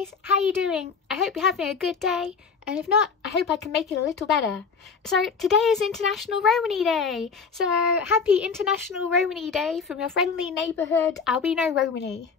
guys, how you doing? I hope you're having a good day, and if not, I hope I can make it a little better. So today is International Romany Day, so happy International Romany Day from your friendly neighbourhood Albino Romany.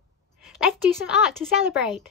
Let's do some art to celebrate.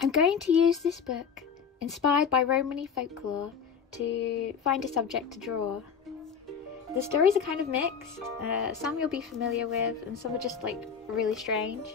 I'm going to use this book, inspired by Romany folklore, to find a subject to draw. The stories are kind of mixed. Uh, some you'll be familiar with, and some are just like really strange.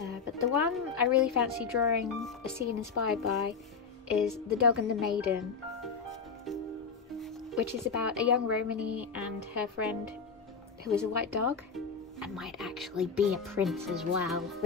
Uh, but the one I really fancy drawing a scene inspired by is The Dog and the Maiden, which is about a young Romany and her friend who is a white dog and might actually be a prince as well.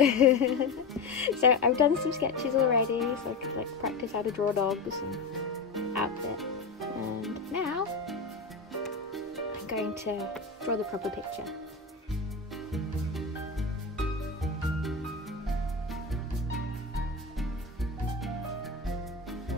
so I've done some sketches already, so I could like practice how to draw dogs and outfit. And now I'm going to draw the proper picture.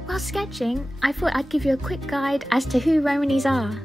While sketching, I thought I'd give you a quick guide as to who Romanies are.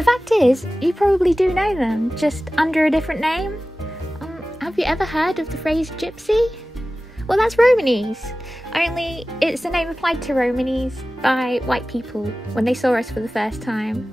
The fact is, you probably do know them, just under a different name. Um, have you ever heard of the phrase gypsy? Well, that's Romanies, only it's the name applied to Romanies by white people when they saw us for the first time.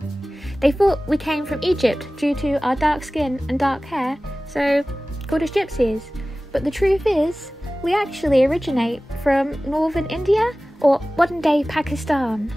They thought we came from Egypt due to our dark skin and dark hair, so called us gypsies. But the truth is, we actually originate from northern India or modern day Pakistan.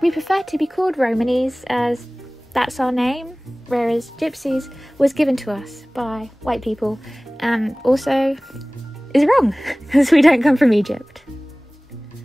We prefer to be called Romanies as that's our name, whereas gypsies was given to us by white people and also is wrong because we don't come from Egypt.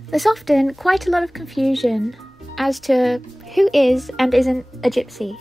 There's often quite a lot of confusion as to who is and isn't a gypsy.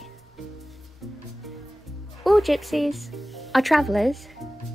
All gypsies are travellers,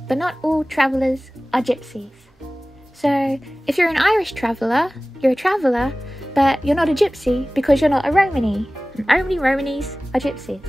but not all travellers are gypsies. So, if you're an Irish traveller, you're a traveller, but you're not a gypsy because you're not a Romany. Only Romanies are gypsies.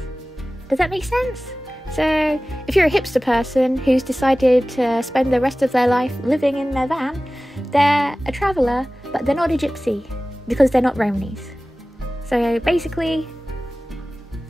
Does that make sense? So, if you're a hipster person who's decided to spend the rest of their life living in their van, they're a traveller, but they're not a gypsy because they're not Romanies. So, basically,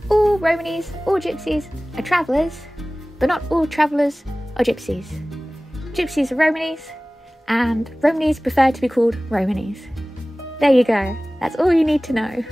all Romanies, all gypsies are travellers, but not all travellers are gypsies. Gypsies are Romanies, and Romanies prefer to be called Romanies. There you go, that's all you need to know.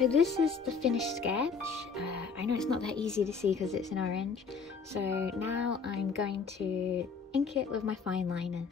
So this is the finished sketch. Uh, I know it's not that easy to see because it's in orange. So now I'm going to ink it with my fine liners.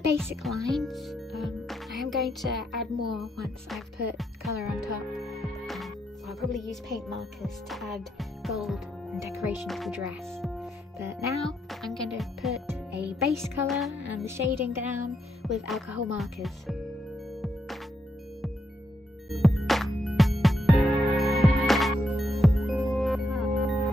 The basic lines. Um, I am going to add more once I've put colour on top. Um, I'll probably use paint markers to add gold and decoration to the dress. But now I'm going to put a base colour and the shading down with alcohol markers.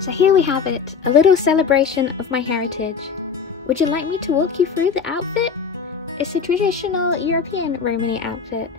So here we have it, a little celebration of my heritage. Would you like me to walk you through the outfit? It's a traditional European Romany outfit.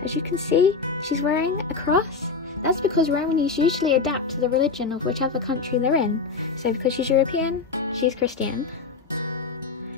As you can see, she's wearing a cross. That's because Romanis usually adapt to the religion of whichever country they're in. So because she's European, she's Christian.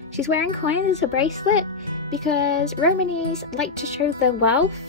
She's wearing coins as a bracelet because Romanis like to show their wealth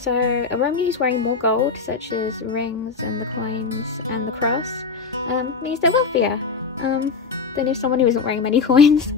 so who's wearing more gold, such as rings and the coins and the cross, um, means they're wealthier um, than if someone who isn't wearing many coins.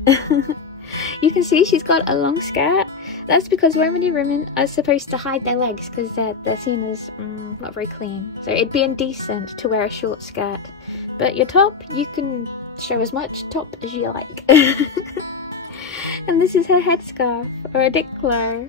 you can see she's got a long skirt. That's because Romani women are supposed to hide their legs because they're, they're seen as mm, not very clean. So it'd be indecent to wear a short skirt. But your top, you can show as much top as you like. and this is her headscarf, or a diklo.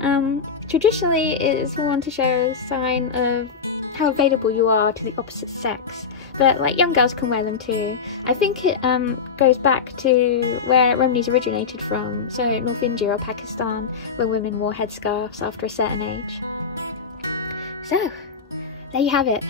Um, traditionally, it is worn to show a sign of how available you are to the opposite sex. But like young girls can wear them too. I think it um, goes back to where Romanis originated from, so North India or Pakistan, where women wore headscarves after a certain age. So, there you have it.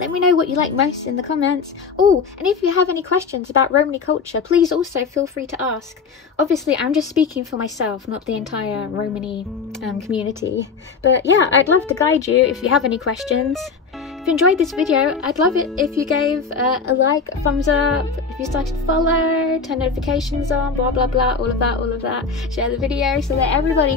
Let me know what you like most in the comments. Oh, and if you have any questions about Romani culture, please also feel free to ask. Obviously, I'm just speaking for myself, not the entire Romani um, community. But yeah, I'd love to guide you if you have any questions. If you enjoyed this video, I'd love it if you gave uh, a like, a thumbs up, if you started to follow, turn notifications on, blah blah blah, all of that, all of that. Share the video so that everybody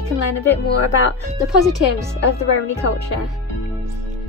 can learn a bit more about the positives of the Romani culture.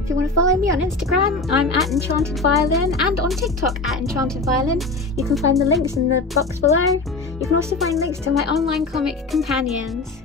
If you want to follow me on Instagram, I'm at Enchanted Violin and on TikTok at Enchanted Violin. You can find the links in the box below. You can also find links to my online comic companions.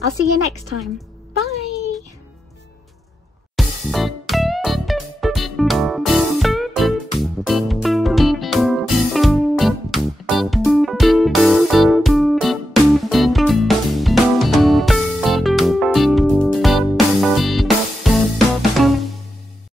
I'll see you next time.